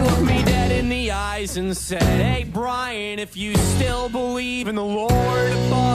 He looked me dead in the eyes and said, Hey, Brian, if you still believe in the Lord above,